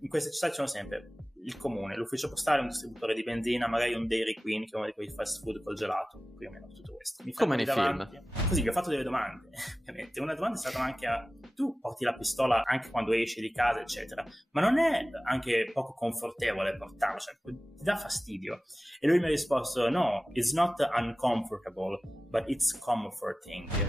in queste città ci sono sempre il comune, l'ufficio postale, un distributore di benzina, magari un Dairy Queen, che è uno di quei fast food col gelato, più o meno tutto questo. Mi Come nei davanti. film. Così vi ho fatto delle domande, ovviamente. Una domanda è stata anche a tu porti la pistola anche quando esci di casa, eccetera, ma non è anche poco confortevole portarla, cioè ti dà fastidio. E lui mi ha risposto, no, it's not uncomfortable, but it's comforting. Io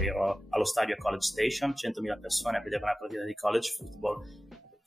ero allo stadio College Station, 100.000 persone a vedere una partita di college football,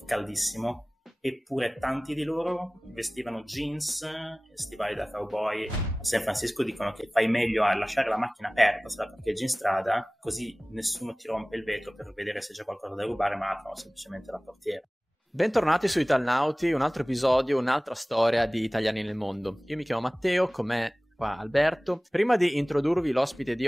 caldissimo, eppure tanti di loro vestivano jeans, stivali da cowboy. A San Francisco dicono che fai meglio a lasciare la macchina aperta se la parcheggi in strada, così nessuno ti rompe il vetro per vedere se c'è qualcosa da rubare, ma aprono semplicemente la portiera. Bentornati su Italnauti, un altro episodio, un'altra storia di italiani nel mondo. Io mi chiamo Matteo, con me qua Alberto. Prima di introdurvi l'ospite di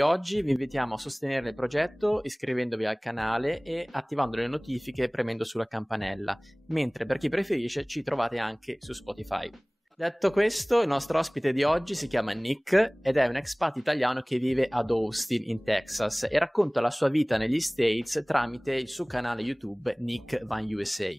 oggi, vi invitiamo a sostenere il progetto iscrivendovi al canale e attivando le notifiche premendo sulla campanella, mentre per chi preferisce ci trovate anche su Spotify. Detto questo, il nostro ospite di oggi si chiama Nick ed è un expat italiano che vive ad Austin, in Texas, e racconta la sua vita negli States tramite il suo canale YouTube Nick Van USA.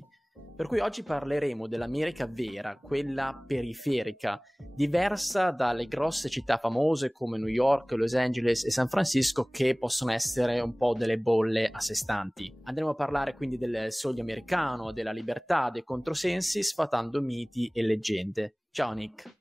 Per cui oggi parleremo dell'America vera, quella periferica, diversa dalle grosse città famose come New York, Los Angeles e San Francisco che possono essere un po' delle bolle a sé stanti. Andremo a parlare quindi del sogno americano, della libertà, dei controsensi, sfatando miti e leggende. Ciao Nick.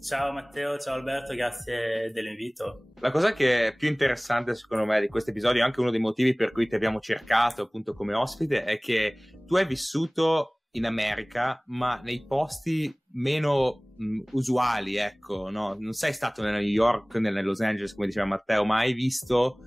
Ciao Matteo, ciao Alberto, grazie dell'invito. La cosa che è più interessante secondo me di questo episodio, anche uno dei motivi per cui ti abbiamo cercato appunto come ospite, è che tu hai vissuto in America, ma nei posti meno mh, usuali, ecco, no? Non sei stato nella New York, nella Los Angeles, come diceva Matteo, ma hai visto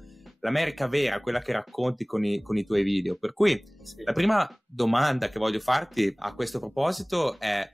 l'America vera, quella che racconti con i, con i tuoi video. Per cui sì. la prima domanda che voglio farti a questo proposito è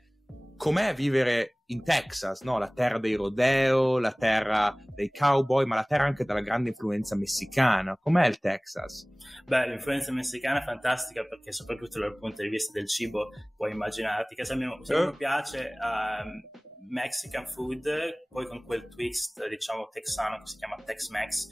com'è vivere in Texas, no? la terra dei rodeo, la terra dei cowboy, ma la terra anche della grande influenza messicana. Com'è il Texas? Beh, l'influenza messicana è fantastica perché soprattutto dal punto di vista del cibo puoi immaginarti che se a me, se me piace um, Mexican food, poi con quel twist diciamo texano che si chiama Tex-Mex,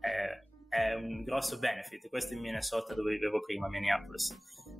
eh, è un grosso benefit. Questo in Minnesota dove vivevo prima, Minneapolis,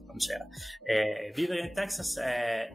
non c'era. Eh, vivere in Texas è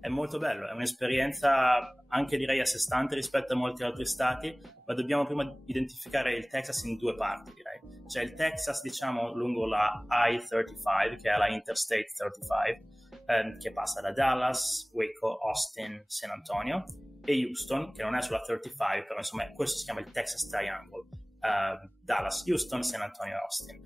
è molto bello, è un'esperienza anche direi a sé stante rispetto a molti altri stati, ma dobbiamo prima identificare il Texas in due parti direi. C'è il Texas diciamo lungo la I-35 che è la Interstate 35 ehm, che passa da Dallas, Waco, Austin, San Antonio e Houston che non è sulla 35 però insomma questo si chiama il Texas Triangle, uh, Dallas, Houston, San Antonio e Austin.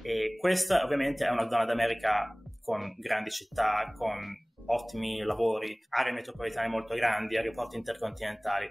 E questa ovviamente è una zona d'America con grandi città, con ottimi lavori, aree metropolitane molto grandi, aeroporti intercontinentali.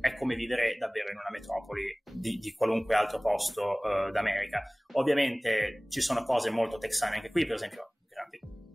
È come vivere davvero in una metropoli di, di qualunque altro posto uh, d'America. Ovviamente ci sono cose molto texane anche qui, per esempio,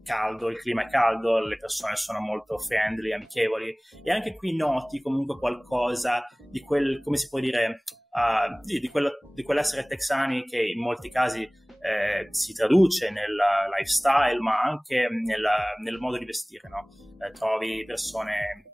caldo, il clima è caldo, le persone sono molto friendly, amichevoli e anche qui noti comunque qualcosa di quel, come si può dire, uh, di, di, quello, di quell'essere texani che in molti casi eh, si traduce nel lifestyle, ma anche nella, nel modo di vestire. No? Eh, trovi persone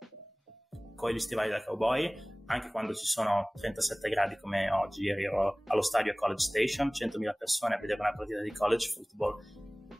con gli stivali da cowboy, anche quando ci sono 37 gradi come oggi. Ieri ero allo stadio a College Station, 100.000 persone a vedere una partita di college football,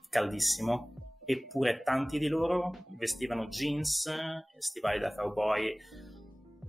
caldissimo. Eppure tanti di loro vestivano jeans, stivali da cowboy,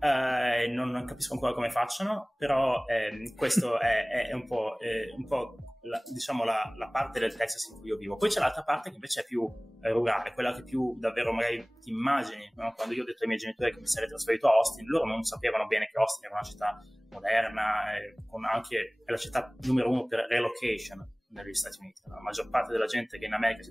eh, non, non, capisco ancora come facciano, però eh, questo è, è, un po', è un po' la, diciamo la, la, parte del Texas in cui io vivo. Poi c'è l'altra parte che invece è più eh, rurale, quella che più davvero magari ti immagini. No? Quando io ho detto ai miei genitori che mi sarei trasferito a Austin, loro non sapevano bene che Austin era una città moderna, eh, con anche, è la città numero uno per relocation negli Stati Uniti. La maggior parte della gente che in America si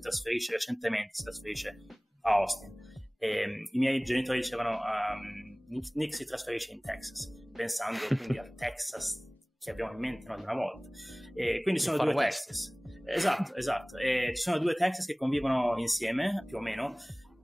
trasferisce recentemente si trasferisce a Austin. E, ehm, I miei genitori dicevano um, Nick, Nick si trasferisce in Texas, pensando quindi al Texas che abbiamo in mente no, di una volta. E quindi sono due West. Texas. Esatto, esatto. E ci sono due Texas che convivono insieme, più o meno,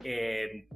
e,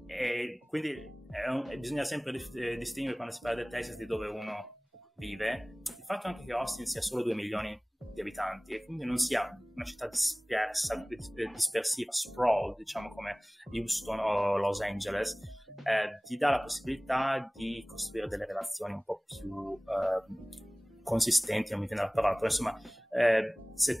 e quindi un, bisogna sempre eh, distinguere quando si parla del Texas di dove uno vive. Il fatto anche che Austin sia solo 2 milioni di abitanti e quindi non sia una città dispersa, dispersiva, sprawl, diciamo come Houston o Los Angeles, eh, ti dà la possibilità di costruire delle relazioni un po' più eh, consistenti, non mi viene la parola, però insomma, eh, se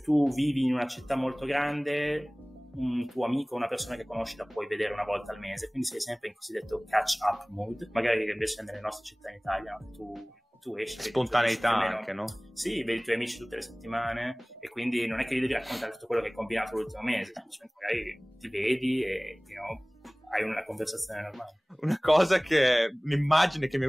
tu vivi in una città molto grande, un tuo amico, una persona che conosci la puoi vedere una volta al mese, quindi sei sempre in cosiddetto catch up mood, magari invece nelle nostre città in Italia tu tu esci. Spontaneità anche, no? Sì, vedi i tuoi amici tutte le settimane e quindi non è che gli devi raccontare tutto quello che hai combinato l'ultimo mese, semplicemente magari ti vedi e you know, hai una conversazione normale. Una cosa che, un'immagine che mi è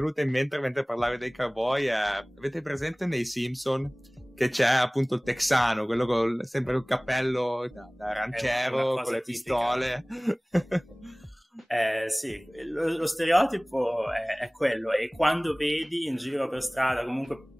venuta in mente mentre parlavi dei cowboy è, avete presente nei Simpson che c'è appunto il texano, quello con sempre il cappello da, da aranciero, con le pistole. Eh, sì, lo, lo stereotipo è, è, quello e quando vedi in giro per strada comunque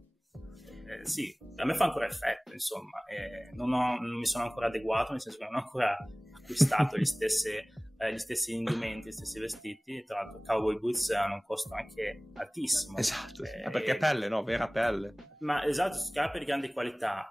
eh, sì, a me fa ancora effetto insomma, eh, non, ho, non, mi sono ancora adeguato nel senso che non ho ancora acquistato gli, stesse, eh, gli stessi indumenti, gli stessi vestiti tra l'altro cowboy boots hanno un costo anche altissimo. Esatto, eh, perché è pelle, no? vera pelle. Ma esatto, scarpe di grande qualità.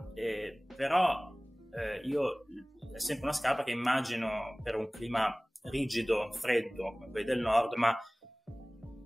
Però io è sempre una scarpa che immagino per un clima rigido, freddo come quelli del nord, ma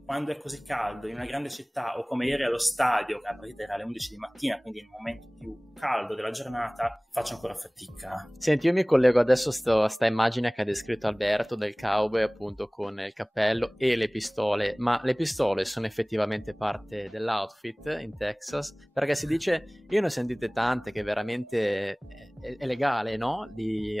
quando è così caldo in una grande città o come ieri allo stadio, che la partita era alle 11 di mattina, quindi il momento più caldo della giornata, faccio ancora fatica. Senti, io mi collego adesso a questa immagine che ha descritto Alberto del cowboy appunto con il cappello e le pistole, ma le pistole sono effettivamente parte dell'outfit in Texas, perché si dice, io ne ho sentite tante che veramente è, è legale, no? Di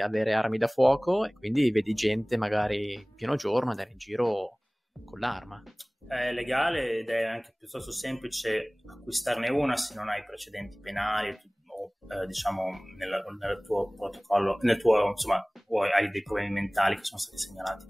avere armi da fuoco e quindi vedi gente magari in pieno giorno andare in giro con l'arma è legale ed è anche piuttosto semplice acquistarne una se non hai precedenti penali o eh, diciamo nel, nel, tuo protocollo, nel tuo insomma, o hai dei problemi mentali che sono stati segnalati.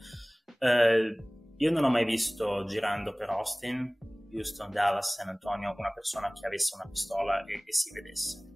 Eh, io non ho mai visto girando per Austin, Houston, Dallas, San Antonio una persona che avesse una pistola e, e si vedesse.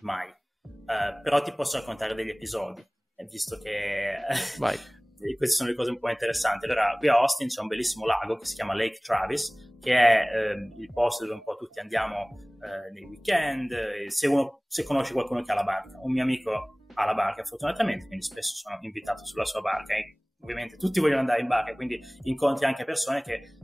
Mai. Eh, però ti posso raccontare degli episodi, visto che Vai e queste sono le cose un po' interessanti. Allora, qui a Austin c'è un bellissimo lago che si chiama Lake Travis, che è eh, il posto dove un po' tutti andiamo eh, nei weekend, se, uno, se conosce qualcuno che ha la barca. Un mio amico ha la barca, fortunatamente, quindi spesso sono invitato sulla sua barca. E ovviamente tutti vogliono andare in barca, quindi incontri anche persone che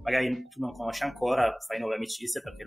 magari tu non conosci ancora, fai nuove amicizie perché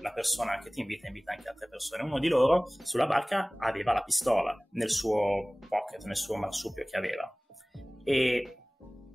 la persona che ti invita invita anche altre persone. Uno di loro sulla barca aveva la pistola nel suo pocket, nel suo marsupio che aveva e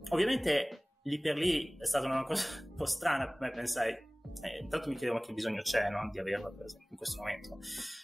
ovviamente lì per lì è stata una cosa un po' strana per me, pensare, eh, intanto mi chiedevo che bisogno c'è no? di averla per esempio in questo momento.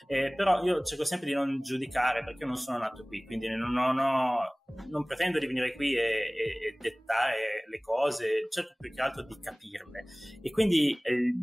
Eh, però io cerco sempre di non giudicare perché io non sono nato qui, quindi non, ho, non pretendo di venire qui e, e, e, dettare le cose, cerco più che altro di capirle. E quindi eh,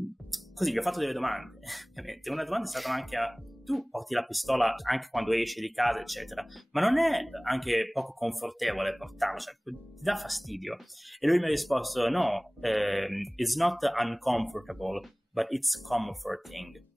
così vi ho fatto delle domande, ovviamente. Una domanda è stata anche a tu porti la pistola anche quando esci di casa, eccetera, ma non è anche poco confortevole portarla, cioè ti dà fastidio. E lui mi ha risposto: No, um, it's not uncomfortable, but it's comforting.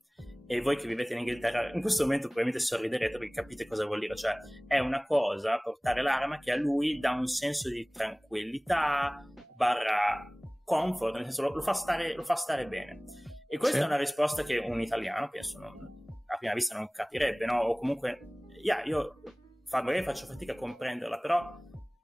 E voi che vivete in Inghilterra in questo momento probabilmente sorriderete perché capite cosa vuol dire, cioè è una cosa portare l'arma che a lui dà un senso di tranquillità, barra comfort, nel senso lo, lo, fa, stare, lo fa stare bene. E questa sì. è una risposta che un italiano, penso, non, a prima vista non capirebbe, no? O comunque, yeah, io fa, magari faccio fatica a comprenderla, però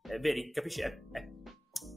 eh, vedi, capisci, è, è,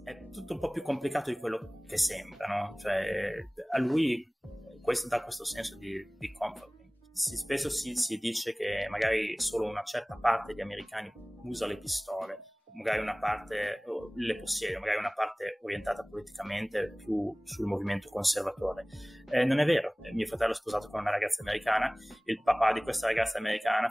è, tutto un po' più complicato di quello che sembra, no? Cioè, a lui questo dà questo senso di, di comfort. Si, spesso si, si dice che magari solo una certa parte di americani usa le pistole, magari una parte le possiede, magari una parte orientata politicamente più sul movimento conservatore. Eh, non è vero, mio fratello è sposato con una ragazza americana, il papà di questa ragazza americana,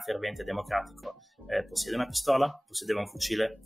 fervente democratico, eh, possiede una pistola, possedeva un fucile,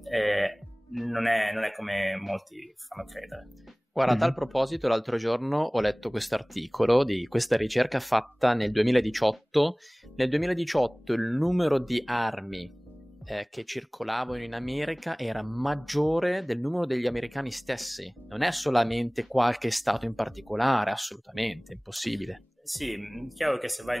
eh, non, è, non, è, come molti fanno credere. Guarda, a tal mm-hmm. proposito, l'altro giorno ho letto questo articolo di questa ricerca fatta nel 2018. Nel 2018 il numero di armi eh, che circolavano in America era maggiore del numero degli americani stessi. Non è solamente qualche stato in particolare, assolutamente, impossibile. Sì, mm, chiaro che se vai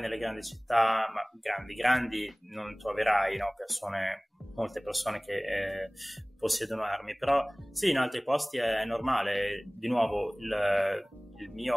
nelle grandi città, ma grandi, grandi, non troverai no, persone, molte persone che eh, possiedono armi, però sì, in altri posti è normale. Di nuovo, il, il mio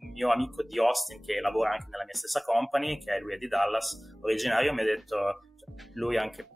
un mio amico di Austin che lavora anche nella mia stessa company, che è lui è di Dallas, originario, mi ha detto lui anche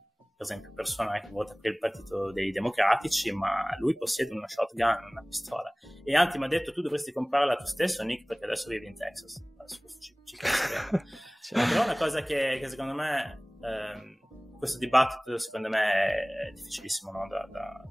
per esempio persona che vota per il partito dei democratici, ma lui possiede una shotgun, una pistola. E Anti mi ha detto tu dovresti comprarla tu stesso, Nick, perché adesso vivi in Texas. Adesso ci, ci cioè. Però una cosa che, che secondo me, ehm, questo dibattito secondo me è difficilissimo, no? da, da,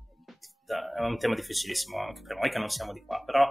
da, è un tema difficilissimo anche per noi che non siamo di qua, però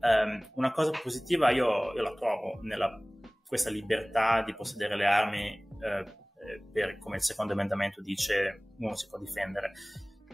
um, una cosa positiva io, io la trovo nella questa libertà di possedere le armi eh, eh, per, come il secondo emendamento dice, uno si può difendere.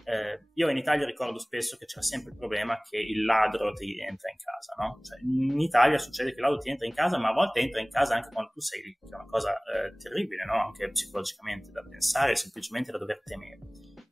Eh, io in Italia ricordo spesso che c'era sempre il problema che il ladro ti entra in casa, no? Cioè, in Italia succede che il ladro ti entra in casa, ma a volte entra in casa anche quando tu sei lì, che è una cosa eh, terribile, no? Anche psicologicamente da pensare, semplicemente da dover temere.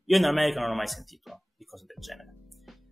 Io in America non ho mai sentito di cose del genere.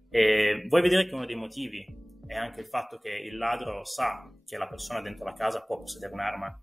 E vuoi vedere che uno dei motivi è anche il fatto che il ladro sa che la persona dentro la casa può possedere un'arma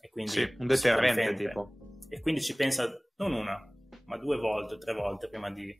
e quindi sì, un deterrente tipo e quindi ci pensa non una ma due volte o tre volte prima di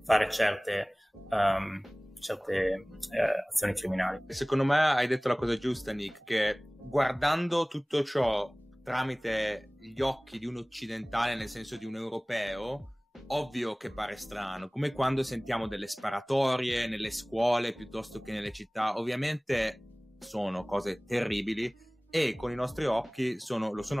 fare certe, um, certe eh, azioni criminali. Secondo me hai detto la cosa giusta Nick che guardando tutto ciò tramite gli occhi di un occidentale nel senso di un europeo ovvio che pare strano, come quando sentiamo delle sparatorie nelle scuole piuttosto che nelle città, ovviamente sono cose terribili e con i nostri occhi sono, lo sono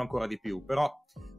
ancora di più, però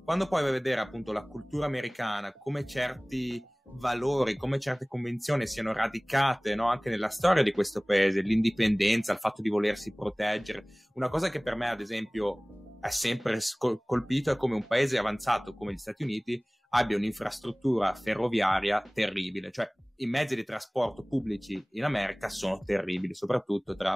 quando poi vai a vedere appunto la cultura americana, come certi valori, come certe convenzioni siano radicate no? anche nella storia di questo paese, l'indipendenza, il fatto di volersi proteggere, una cosa che per me ad esempio è sempre colpito è come un paese avanzato come gli Stati Uniti abbia un'infrastruttura ferroviaria terribile, cioè i mezzi di trasporto pubblici in America sono terribili, soprattutto tra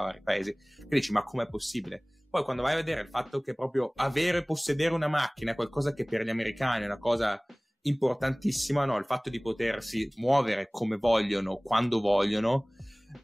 vari paesi, che dici ma com'è possibile? Poi quando vai a vedere il fatto che proprio avere, possedere una macchina è qualcosa che per gli americani è una cosa importantissima, no? il fatto di potersi muovere come vogliono, quando vogliono,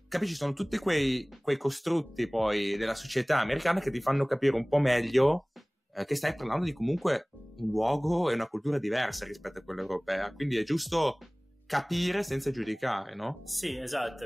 capisci? Sono tutti quei, quei costrutti poi della società americana che ti fanno capire un po' meglio eh, che stai parlando di comunque un luogo e una cultura diversa rispetto a quella europea, quindi è giusto capire senza giudicare, no? Sì, esatto.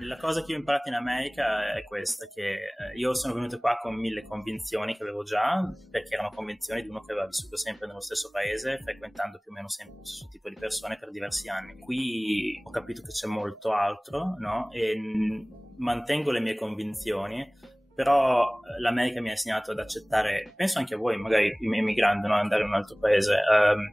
La cosa che io ho imparato in America è questa, che eh, io sono venuto qua con mille convinzioni che avevo già, perché erano convinzioni di uno che aveva vissuto sempre nello stesso paese, frequentando più o meno sempre lo stesso tipo di persone per diversi anni. Qui ho capito che c'è molto altro, no? E mantengo le mie convinzioni, però eh, l'America mi ha insegnato ad accettare, penso anche a voi, magari emigrando, no? andare in un altro paese, um,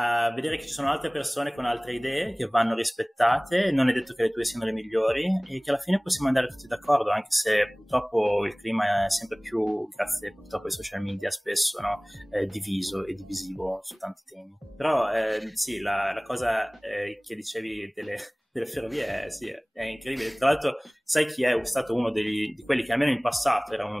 a vedere che ci sono altre persone con altre idee che vanno rispettate, non è detto che le tue siano le migliori e che alla fine possiamo andare tutti d'accordo, anche se purtroppo il clima è sempre più, grazie purtroppo ai social media, spesso no? diviso e divisivo su tanti temi. Però eh, sì, la, la cosa eh, che dicevi delle delle ferrovie è, sì, è, incredibile. Tra l'altro, sai chi è stato uno degli, di quelli che almeno in passato era uno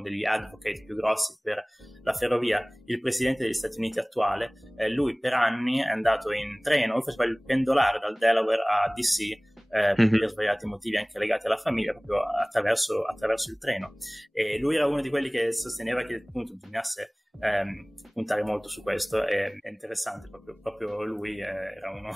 degli advocate più grossi per la ferrovia? Il presidente degli Stati Uniti attuale. Eh, lui per anni è andato in treno, lui faceva il pendolare dal Delaware a DC eh, mm-hmm. per svariati motivi anche legati alla famiglia, proprio attraverso, attraverso, il treno. E lui era uno di quelli che sosteneva che appunto bisognasse ehm, puntare molto su questo. E, è interessante, proprio, proprio lui eh, era uno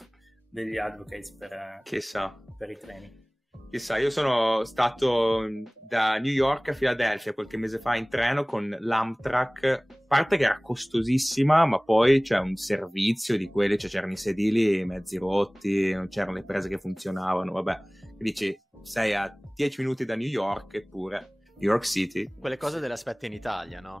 degli advocates per, Chissà. per i treni. Chissà, io sono stato da New York a Filadelfia qualche mese fa in treno con l'Amtrak, a parte che era costosissima, ma poi c'è un servizio di quelli, cioè c'erano i sedili mezzi rotti, non c'erano le prese che funzionavano, vabbè, dici sei a 10 minuti da New York eppure New York City. Quelle cose le aspetti in Italia, no?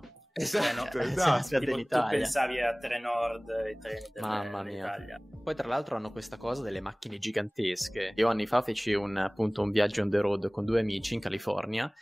Esatto, eh, esatto. Tipo, in Italia. Tu pensavi a Trenord, i treni Mamma mia. Poi tra l'altro hanno questa cosa delle macchine gigantesche. Io anni fa feci un, appunto un viaggio on the road con due amici in California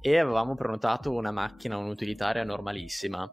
e avevamo prenotato una macchina, un'utilitaria normalissima.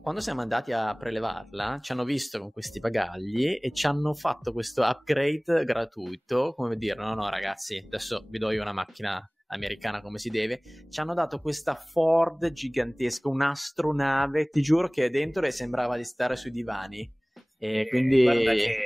Quando siamo andati a prelevarla, ci hanno visto con questi bagagli e ci hanno fatto questo upgrade gratuito, come dire, no, no ragazzi, adesso vi do io una macchina americana come si deve, ci hanno dato questa Ford gigantesca, un'astronave, ti giuro che dentro e sembrava di stare sui divani. E eh, quindi... Guarda che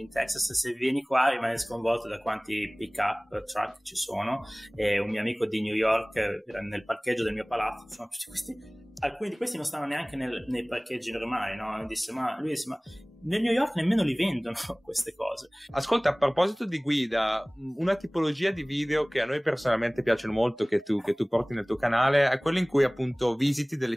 in Texas se vieni qua rimani sconvolto da quanti pick up truck ci sono e un mio amico di New York nel parcheggio del mio palazzo sono tutti questi alcuni di questi non stanno neanche nel, nei parcheggi normali no? disse, ma, lui disse ma nel New York nemmeno li vendono queste cose. Ascolta, a proposito di guida, una tipologia di video che a noi personalmente piacciono molto, che tu, che tu porti nel tuo canale, è quello in cui appunto visiti delle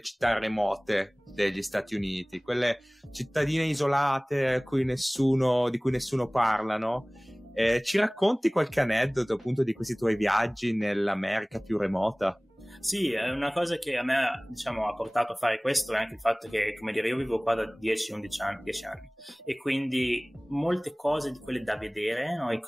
città remote degli Stati Uniti, quelle cittadine isolate cui nessuno, di cui nessuno parla, no? Eh, ci racconti qualche aneddoto appunto di questi tuoi viaggi nell'America più remota? Sì, è una cosa che a me diciamo, ha portato a fare questo è anche il fatto che, come dire, io vivo qua da 10-11 anni, 10 anni e quindi molte cose di quelle da vedere, no? i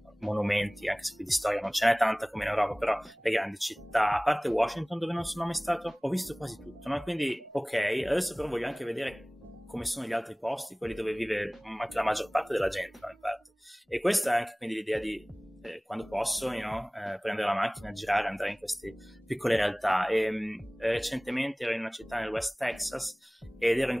monumenti, anche se qui di storia non ce n'è tanta come in Europa, però le grandi città, a parte Washington dove non sono mai stato, ho visto quasi tutto, no? quindi ok, adesso però voglio anche vedere come sono gli altri posti, quelli dove vive anche la maggior parte della gente, no? in parte. E questa è anche quindi l'idea di eh, quando posso you know, eh, prendere la macchina, girare, andare in queste piccole realtà. E, mh, mm, recentemente ero in una città nel West Texas ed ero in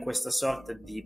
questa sorta di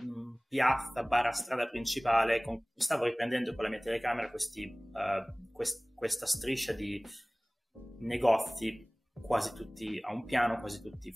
mh, mm, piazza barra strada principale. Con, stavo riprendendo con la mia telecamera questi, uh, quest, questa striscia di negozi quasi tutti a un piano, quasi tutti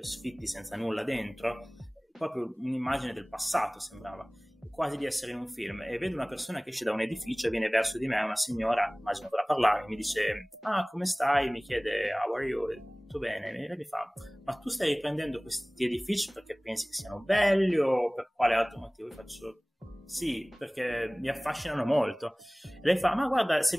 sfitti senza nulla dentro, proprio un'immagine del passato sembrava quasi di essere in un film e vedo una persona che esce da un edificio e viene verso di me, una signora, immagino vorrà parlarmi, mi dice ah come stai? Mi chiede how are you? Tutto bene? E lei mi fa ma tu stai riprendendo questi edifici perché pensi che siano belli o per quale altro motivo? Io faccio sì, perché mi affascinano molto. E lei fa: Ma guarda, se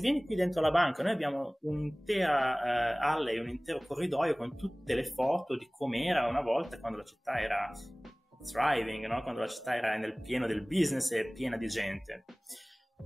vieni qui dentro la banca, noi abbiamo un'intera uh, alle, un intero corridoio con tutte le foto di com'era una volta quando la città era thriving, no? quando la città era nel pieno del business e piena di gente.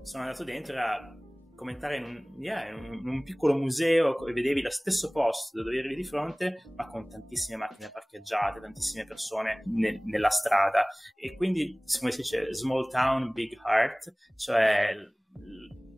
Sono andato dentro era commentare in un, yeah, in, un, piccolo museo e vedevi lo stesso posto dove eri di fronte, ma con tantissime macchine parcheggiate, tantissime persone ne, nella strada. E quindi, come si dice, small town, big heart, cioè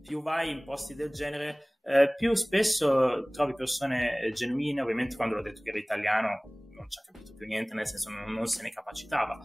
più vai in posti del genere, eh, più spesso trovi persone genuine. Ovviamente, quando l'ho detto che era italiano, non ci ha capito più niente, nel senso non, non se ne capacitava.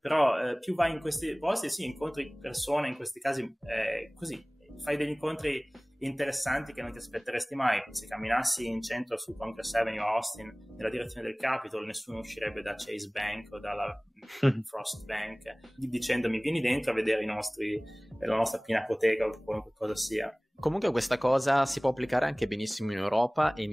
Però eh, più vai in questi posti, sì, incontri persone, in questi casi eh, così, fai degli incontri interessanti che non ti aspetteresti mai. Se camminassi in centro su Congress Avenue a Austin nella direzione del Capitol, nessuno uscirebbe da Chase Bank o dalla Frost Bank dicendomi vieni dentro a vedere i nostri, la nostra pinacoteca o qualunque cosa sia. Comunque questa cosa si può applicare anche benissimo in Europa e in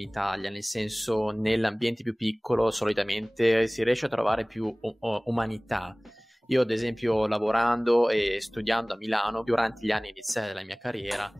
Italia, nel senso nell'ambiente più piccolo solitamente si riesce a trovare più umanità. Io ad esempio lavorando e studiando a Milano durante gli anni iniziali della mia carriera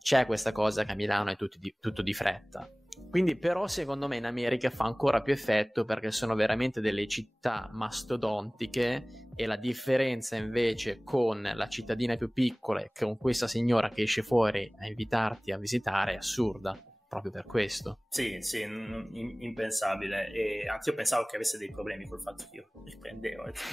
c'è questa cosa che a Milano è tutto di, tutto di fretta. Quindi però secondo me in America fa ancora più effetto perché sono veramente delle città mastodontiche e la differenza invece con la cittadina più piccola e con questa signora che esce fuori a invitarti a visitare è assurda proprio per questo. Sì, sì, impensabile. E anzi, io pensavo che avesse dei problemi col fatto che io riprendevo.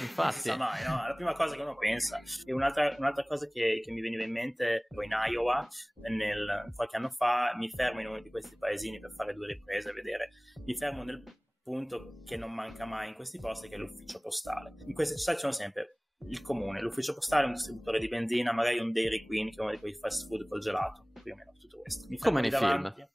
Infatti, non mai, no? La prima cosa che uno pensa. E un'altra, un'altra cosa che, che, mi veniva in mente, in Iowa, nel, qualche anno fa, mi fermo in uno di questi paesini per fare due riprese a vedere. Mi fermo nel punto che non manca mai in questi posti, che è l'ufficio postale. In queste città ci sono sempre il comune, l'ufficio postale, un distributore di benzina, magari un Dairy Queen, che è uno di quei fast food col gelato, più o meno tutto questo. Mi Come nei davanti. film.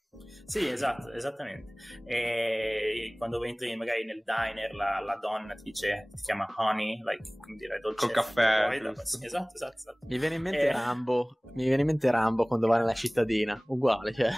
Sì, esatto, esattamente. E quando entri magari nel diner, la, la donna ti dice, ti chiama honey, like, come dire, dolce. Col caffè. Sì, esatto, esatto, esatto. Mi viene in mente e... Rambo, mi viene in mente Rambo quando va nella cittadina, uguale, cioè...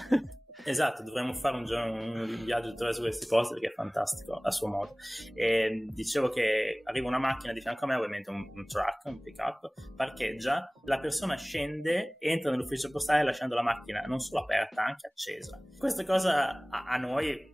Esatto, dovremmo fare un, giorno, un viaggio attraverso questi posti perché è fantastico a suo modo. E dicevo che arriva una macchina di fianco a me, ovviamente un, un truck, un pick up, parcheggia, la persona scende, entra nell'ufficio postale lasciando la macchina non solo aperta, anche accesa. Questa cosa a, a noi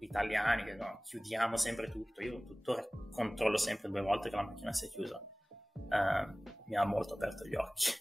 italiani che no, chiudiamo sempre tutto, io tuttora controllo sempre due volte che la macchina sia chiusa, uh, mi ha molto aperto gli occhi.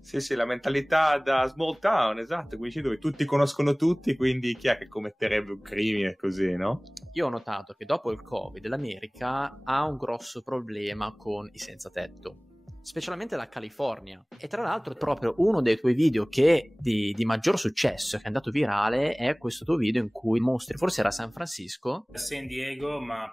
Sì, sì, la mentalità da small town, esatto, qui dove tutti conoscono tutti, quindi chi è che commetterebbe un crimine così, no? Io ho notato che dopo il Covid l'America ha un grosso problema con i senza tetto specialmente la California. E tra l'altro, proprio uno dei tuoi video che di, di, maggior successo, che è andato virale, è questo tuo video in cui mostri, forse era San Francisco. San Diego, ma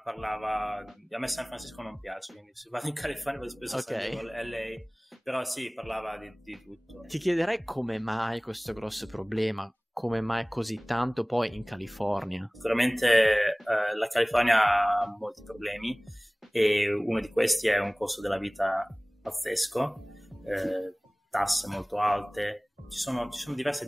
parlava. A me San Francisco non piace, quindi se vado in California vado spesso okay. a San Diego, LA. Però sì, parlava di, di tutto. Ti chiederei come mai questo grosso problema come mai così tanto poi in California? Sicuramente eh, la California ha molti problemi e uno di questi è un costo della vita pazzesco, eh, tasse molto alte, ci sono, ci sono diverse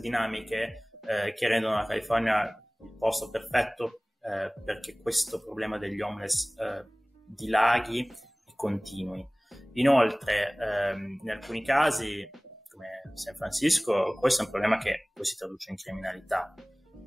dinamiche eh, che rendono la California il posto perfetto eh, perché questo problema degli homeless eh, dilaghi e continui. Inoltre, ehm, in alcuni casi, come San Francisco, questo è un problema che poi si traduce in criminalità.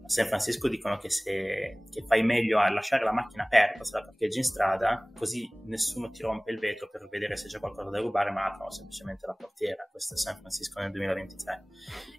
A San Francisco dicono che, se, che fai meglio a lasciare la macchina aperta se la parcheggi in strada, così nessuno ti rompe il vetro per vedere se c'è qualcosa da rubare, ma aprono semplicemente la portiera. Questo è San Francisco nel 2023.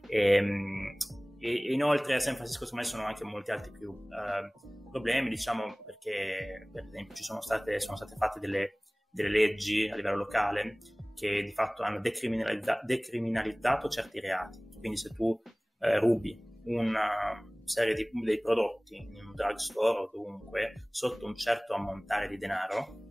E, e inoltre a San Francisco secondo me sono anche molti altri più uh, problemi, diciamo perché per esempio ci sono state, sono state fatte delle, delle leggi a livello locale che di fatto hanno decriminalizza- decriminalizzato certi reati. Quindi se tu eh, rubi una serie di, dei prodotti in un drugstore o dovunque sotto un certo ammontare di denaro,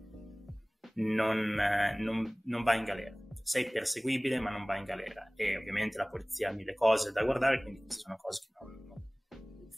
non, eh, non, non va in galera. Sei perseguibile ma non va in galera e ovviamente la polizia ha mille cose da guardare, quindi queste sono cose che non,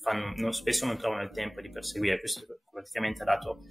fanno, spesso non trovano il tempo di perseguire. Questo praticamente ha dato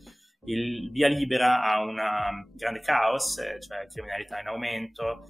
il via libera a un grande caos, eh, cioè criminalità in aumento,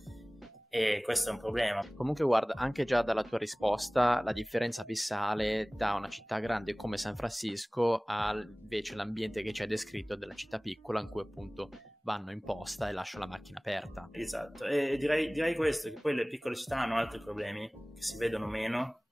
e questo è un problema. Comunque guarda, anche già dalla tua risposta, la differenza abissale da una città grande come San Francisco a invece l'ambiente che ci hai descritto della città piccola in cui appunto vanno in posta e lasciano la macchina aperta. Esatto, e direi, direi questo, che poi le piccole città hanno altri problemi che si vedono meno,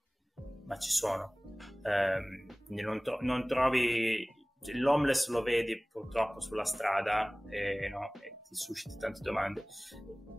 ma ci sono. Um, quindi non, tro- non trovi l'homeless lo vedi purtroppo sulla strada e, no, e susciti tante domande.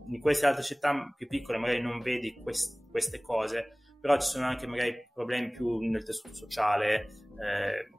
In queste altre città più piccole magari non vedi quest- queste cose, però ci sono anche magari problemi più nel tessuto sociale eh,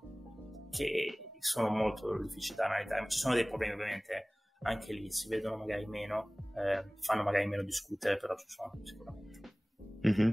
che sono molto difficili da analizzare. Ci sono dei problemi ovviamente anche lì, si vedono magari meno, eh, fanno magari meno discutere, però ci sono sicuramente. Mm-hmm.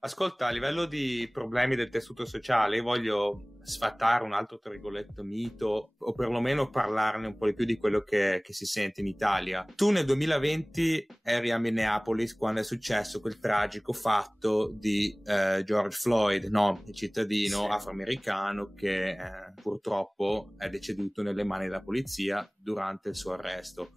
Ascolta, a livello di problemi del tessuto sociale, voglio sfatare un altro, tra virgolette, mito, o perlomeno parlarne un po' di più di quello che, che, si sente in Italia. Tu nel 2020 eri a Minneapolis quando è successo quel tragico fatto di eh, George Floyd, no? il cittadino sì. afroamericano che eh, purtroppo è deceduto nelle mani della polizia durante il suo arresto.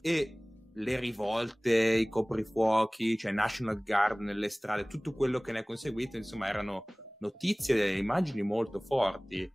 E le rivolte, i coprifuochi, cioè National Guard nelle strade, tutto quello che ne è conseguito, insomma, erano notizie e immagini molto forti.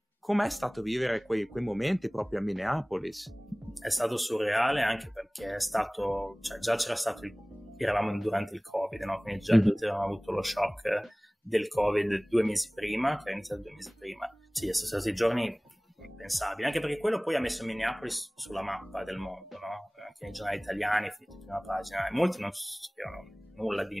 Com'è stato vivere quei, quei, momenti proprio a Minneapolis? È stato surreale anche perché è stato, cioè già c'era stato il, eravamo durante il Covid, no? quindi già mm-hmm. tutti avevamo avuto lo shock del Covid due mesi prima, che è iniziato due mesi prima. Sì, sono stati giorni impensabili, anche perché quello poi ha messo Minneapolis sulla mappa del mondo, no? anche nei giornali italiani, è finito in prima pagina, e molti non sapevano nulla di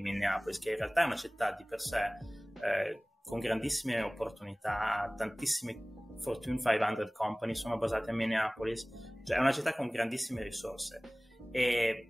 Minneapolis, che in realtà è una città di per sé eh, con grandissime opportunità, tantissime Fortune 500 company sono basate a Minneapolis, cioè è una città con grandissime risorse. E,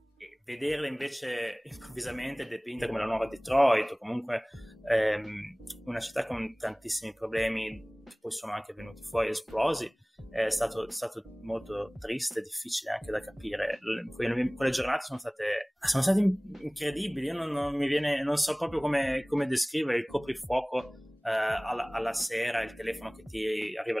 e vederla invece improvvisamente dipinta come la nuova Detroit o comunque ehm, una città con tantissimi problemi che poi sono anche venuti fuori esplosi, è stato, stato molto triste, difficile anche da capire. Quelle, quelle giornate sono state, sono state incredibili, io non, non, viene, non so proprio come, come descrivere il coprifuoco eh, alla, alla, sera, il telefono che ti arriva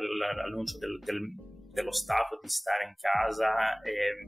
l'annuncio del, del dello Stato di stare in casa,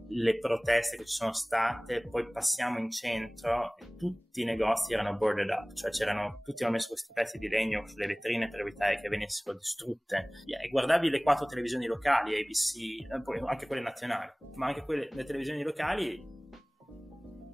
le proteste che ci sono state, poi passiamo in centro e tutti i negozi erano boarded up, cioè c'erano, tutti hanno messo questi pezzi di legno sulle vetrine per evitare che venissero distrutte. E guardavi le quattro televisioni locali, ABC, anche quelle nazionali, ma anche quelle, le televisioni locali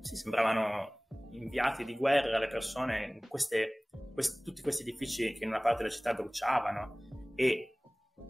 sì, sembravano inviati di guerra alle persone, queste, questi, tutti questi edifici che in una parte della città bruciavano e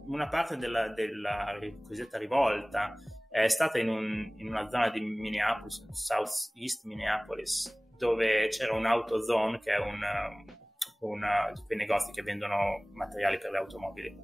una parte della, della cosiddetta rivolta è stata in, un, in, una zona di Minneapolis, South East Minneapolis, dove c'era un AutoZone, che è una, una di quei negozi che vendono materiali per le automobili,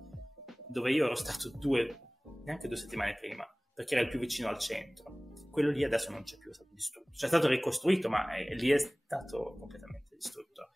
dove io ero stato due, neanche due settimane prima, perché era il più vicino al centro. Quello lì adesso non c'è più, è stato distrutto. Cioè è stato ricostruito, ma è, lì è stato completamente distrutto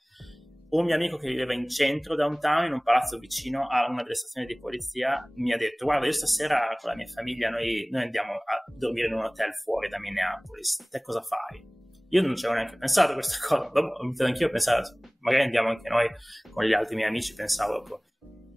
un mio amico che viveva in centro downtown in un palazzo vicino a una delle stazioni di polizia mi ha detto guarda io stasera con la mia famiglia noi, noi andiamo a dormire in un hotel fuori da Minneapolis. Te cosa fai? io non ci avevo neanche pensato a questa cosa. Dopo ho iniziato anch'io a pensare magari andiamo anche noi con gli altri miei amici pensavo dopo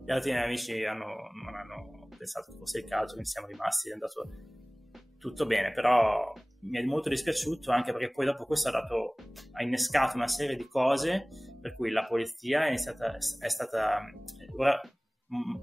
gli altri miei amici hanno, non hanno pensato che fosse il caso quindi siamo rimasti è andato tutto bene. Però mi è molto dispiaciuto anche perché poi dopo questo ha, dato, ha innescato una serie di cose per cui la polizia è, iniziata, è stata ora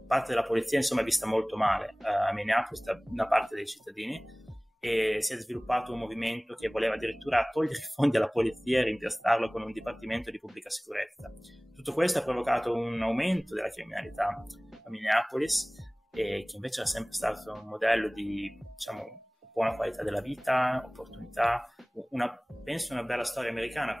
parte della polizia insomma è vista molto male uh, a Minneapolis da una parte dei cittadini e si è sviluppato un movimento che voleva addirittura togliere i fondi alla polizia e rimpiastrarlo con un dipartimento di pubblica sicurezza. Tutto questo ha provocato un aumento della criminalità a Minneapolis, che invece era sempre stato un modello di diciamo, buona qualità della vita, opportunità, una, penso una bella storia americana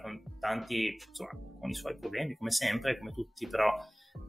con tanti, insomma, con i suoi problemi, come sempre, come tutti, però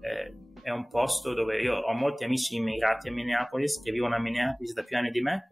eh, è un posto dove io ho molti amici immigrati a Minneapolis che vivono a Minneapolis da più anni di me,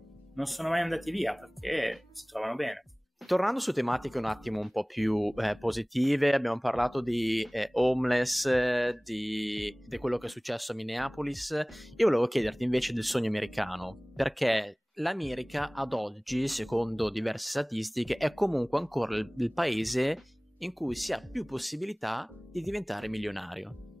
non sono mai andati via perché si trovano bene. Tornando su tematiche un attimo un po' più eh, positive, abbiamo parlato di eh, homeless, di, di quello che è successo a Minneapolis. Io volevo chiederti invece del sogno americano, perché l'America ad oggi, secondo diverse statistiche, è comunque ancora il, il paese in cui si ha più possibilità di diventare milionario.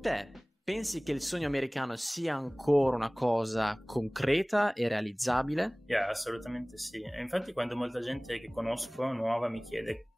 Te pensi che il sogno americano sia ancora una cosa concreta e realizzabile? Yeah, assolutamente sì. E infatti quando molta gente che conosco nuova mi chiede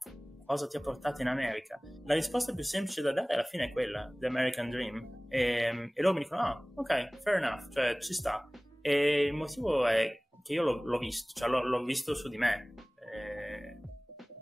cosa ti ha portato in America, la risposta più semplice da dare alla fine è quella, the American Dream. E, e loro mi dicono, ah, ok, fair enough, cioè ci sta. E il motivo è che io l'ho, l'ho visto, cioè l'ho, l'ho, visto su di me. Eh,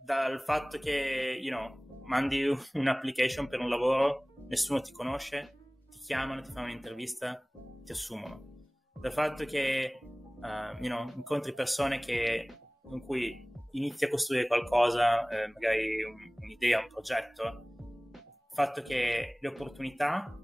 dal fatto che, you know, mandi un'application per un lavoro, nessuno ti conosce, ti chiamano, ti fanno un'intervista, ti assumono. Dal fatto che, uh, you know, incontri persone che, con cui inizi a costruire qualcosa, eh, magari un, un'idea, un progetto, il fatto che le opportunità,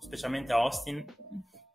specialmente a Austin,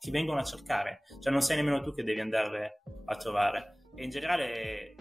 ti vengono a cercare, cioè non sei nemmeno tu che devi andarle a trovare. E in generale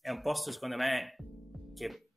è un posto, secondo me, che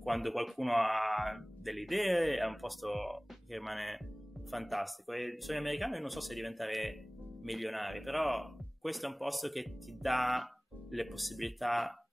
quando qualcuno ha delle idee è un posto che rimane fantastico. E americano io non so se diventare milionari, però questo è un posto che ti dà le possibilità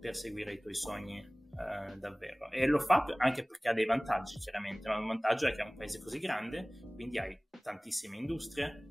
per seguire i tuoi sogni Uh, davvero. E lo fa anche perché ha dei vantaggi, chiaramente. Un vantaggio è che è un paese così grande, quindi hai tantissime industrie,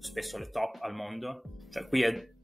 spesso le top al mondo. Cioè, qui è,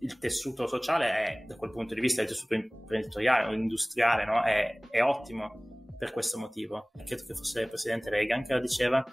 il tessuto sociale è, da quel punto di vista, il tessuto imprenditoriale o industriale, no? è, è, ottimo per questo motivo. Credo che fosse il presidente Reagan che lo diceva.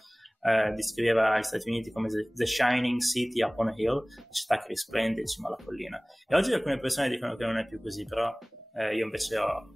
Uh, descriveva gli Stati Uniti come the shining city up on a hill, città che risplende in cima alla collina. E oggi alcune persone dicono che non è più così, però eh, io invece ho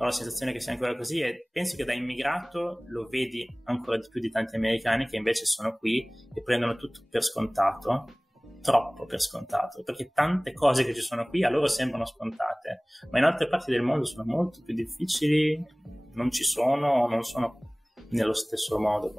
ho la sensazione che sia ancora così e penso che da immigrato lo vedi ancora di più di tanti americani che invece sono qui e prendono tutto per scontato, troppo per scontato, perché tante cose che ci sono qui a loro sembrano scontate, ma in altre parti del mondo sono molto più difficili, non ci sono, non sono nello stesso modo.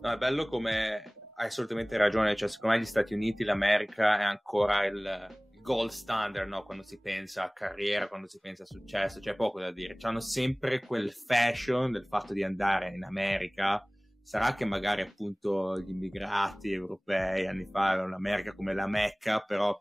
No, è bello come hai assolutamente ragione, cioè secondo me gli Stati Uniti, l'America è ancora il gold standard no? quando si pensa a carriera, quando si pensa a successo, c'è poco da dire. Hanno sempre quel fashion del fatto di andare in America. Sarà che magari appunto gli immigrati europei anni fa erano l'America come la Mecca, però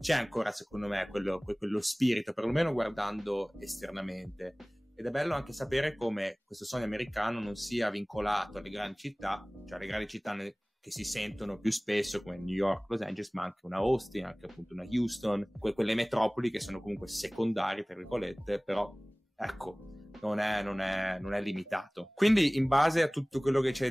c'è ancora secondo me quello, quello spirito, perlomeno guardando esternamente. Ed è bello anche sapere come questo sogno americano non sia vincolato alle grandi città, cioè alle grandi città che si sentono più spesso come New York, Los Angeles, ma anche una Austin, anche appunto una Houston, que- quelle metropoli che sono comunque secondarie, tra virgolette, però ecco, non è, non, è, non è limitato. Quindi in base a tutto quello che ci hai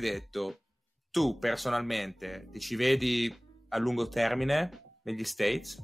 detto, tu personalmente ti ci vedi a lungo termine negli States?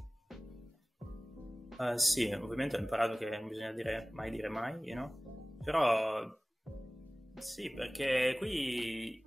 Uh, sì, ovviamente ho imparato che non bisogna dire mai dire mai, you know? però sì, perché qui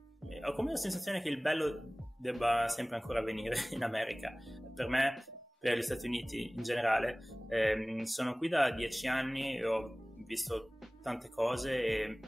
ho come la sensazione che il bello debba sempre ancora venire in America. Per me, per gli Stati Uniti in generale, ehm, sono qui da dieci anni e ho visto tante cose, e...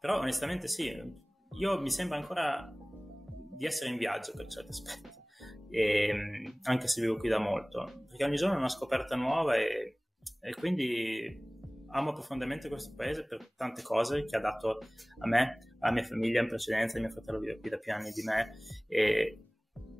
però onestamente sì, io mi sembra ancora di essere in viaggio per certi aspetti, e, ehm, anche se vivo qui da molto, perché ogni giorno è una scoperta nuova e, e quindi amo profondamente questo paese per tante cose che ha dato a me, alla mia famiglia in precedenza, mio fratello vive qui da più anni di me e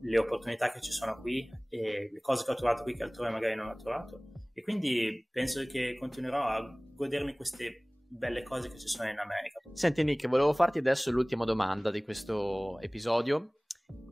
le opportunità che ci sono qui e le cose che ho trovato qui che altrove magari non ho trovato e quindi penso che continuerò a godermi queste belle cose che ci sono in America. Senti Nick, volevo farti adesso l'ultima domanda di questo episodio,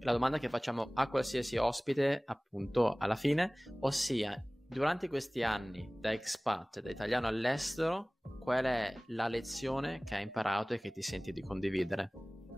la domanda che facciamo a qualsiasi ospite appunto alla fine, ossia Durante questi anni da expat, da italiano all'estero, qual è la lezione che hai imparato e che ti senti di condividere?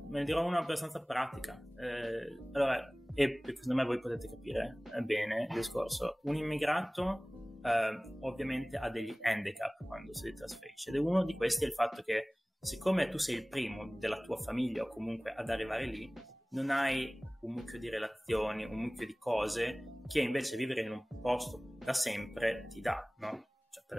Me ne dirò una abbastanza pratica. Eh, allora, e secondo me voi potete capire eh, bene il discorso. Un immigrato eh, ovviamente ha degli handicap quando si trasferisce ed uno di questi è il fatto che siccome tu sei il primo della tua famiglia o comunque ad arrivare lì, non hai un mucchio di relazioni, un mucchio di cose che invece vivere in un posto da sempre ti dà, no? Cioè, per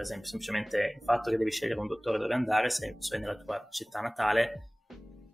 esempio, semplicemente il fatto che devi scegliere un dottore dove andare, se sei nella tua città natale,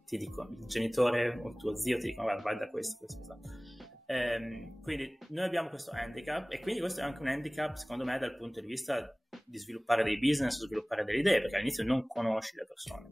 ti dico, il genitore o il tuo zio ti dicono, guarda, vai da questo, questo, questo. Ehm, quindi noi abbiamo questo handicap e quindi questo è anche un handicap secondo me dal punto di vista di sviluppare dei business sviluppare delle idee perché all'inizio non conosci le persone.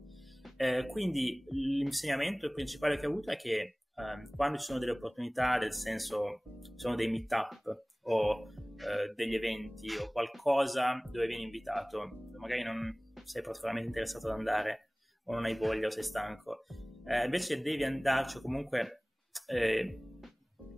Eh, quindi l'insegnamento principale che ho avuto è che um, quando ci sono delle opportunità, nel senso ci sono dei meetup o uh, degli eventi o qualcosa dove vieni invitato, magari non sei particolarmente interessato ad andare o non hai voglia o sei stanco, eh, invece devi andarci o comunque eh,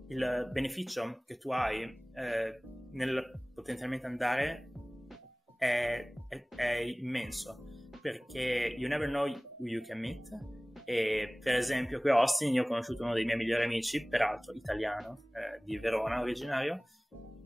il beneficio che tu hai eh, nel potenzialmente andare è, è, è immenso perché you never know who you can meet e per esempio qui a Austin io ho conosciuto uno dei miei migliori amici, peraltro italiano, eh, di Verona, originario,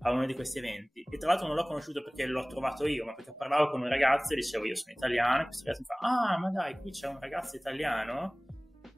a uno di questi eventi. E tra l'altro non l'ho conosciuto perché l'ho trovato io, ma perché parlavo con un ragazzo e dicevo io sono italiano, e questo ragazzo mi fa, ah ma dai, qui c'è un ragazzo italiano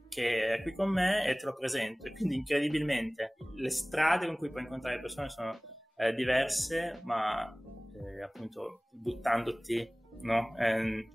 che è qui con me e te lo presento. E quindi incredibilmente le strade con cui puoi incontrare persone sono eh, diverse, ma eh, appunto buttandoti, no? Eh,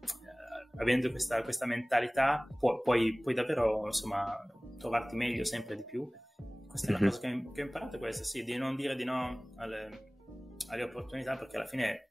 avendo questa, questa mentalità pu- puoi, puoi, davvero insomma, trovarti meglio sempre di più. Questa mm-hmm. è la mhm. cosa che, che, ho imparato, questa sì, di non dire di no alle, alle, opportunità perché alla fine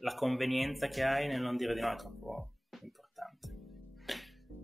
la convenienza che hai nel non dire di no è troppo importante.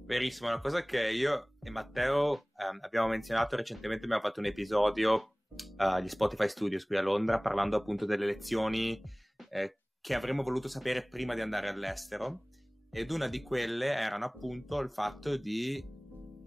Verissimo, una cosa che io e Matteo ehm, abbiamo menzionato recentemente, abbiamo fatto un episodio agli uh, Spotify Studios qui a Londra parlando appunto delle lezioni eh, che avremmo voluto sapere prima di andare all'estero ed una di quelle erano appunto il fatto di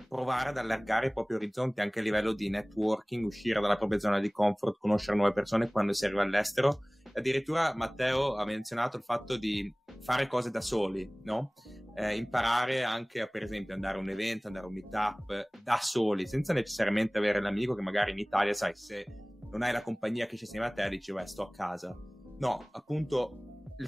provare ad allargare i propri orizzonti anche a livello di networking, uscire dalla propria zona di comfort, conoscere nuove persone quando si arriva all'estero. Addirittura Matteo ha menzionato il fatto di fare cose da soli, no? Eh, imparare anche a, per esempio, andare a un evento, andare a un meetup da soli, senza necessariamente avere l'amico che magari in Italia, sai, se non hai la compagnia che c'è insieme a te, dici, beh, sto a casa. No, appunto, il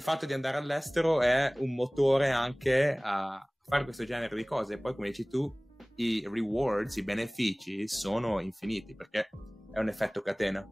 fatto di andare all'estero è un motore anche a fare questo genere di cose. E poi, come dici tu, i rewards, i benefici sono infiniti perché è un effetto catena.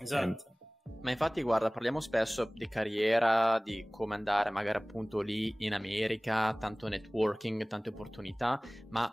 Esatto. Ma infatti, guarda, parliamo spesso di carriera, di come andare magari appunto lì in America, tanto networking, tante opportunità, ma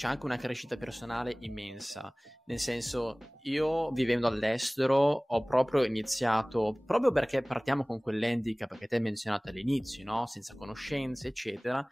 c'è anche una crescita personale immensa. Nel senso, io vivendo all'estero ho proprio iniziato, proprio perché partiamo con quell'handicap che te hai menzionato all'inizio, no? Senza conoscenze, eccetera,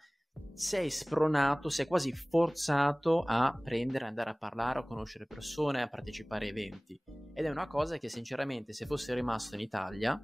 sei spronato, sei quasi forzato a prendere, andare a parlare, a conoscere persone, a partecipare a eventi. Ed è una cosa che sinceramente se fossi rimasto in Italia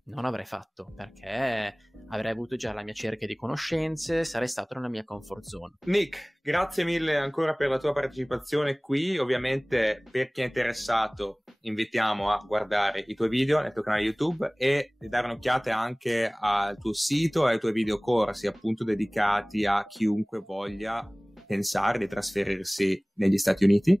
non avrei fatto perché avrei avuto già la mia cerchia di conoscenze, sarei stato nella mia comfort zone. Nick, grazie mille ancora per la tua partecipazione qui. Ovviamente per chi è interessato invitiamo a guardare i tuoi video nel tuo canale YouTube e di dare un'occhiata anche al tuo sito e ai tuoi video corsi appunto dedicati a chiunque voglia pensare di trasferirsi negli Stati Uniti.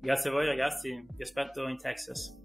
Grazie a voi ragazzi, vi aspetto in Texas.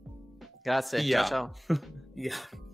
Grazie, yeah. ciao ciao. yeah.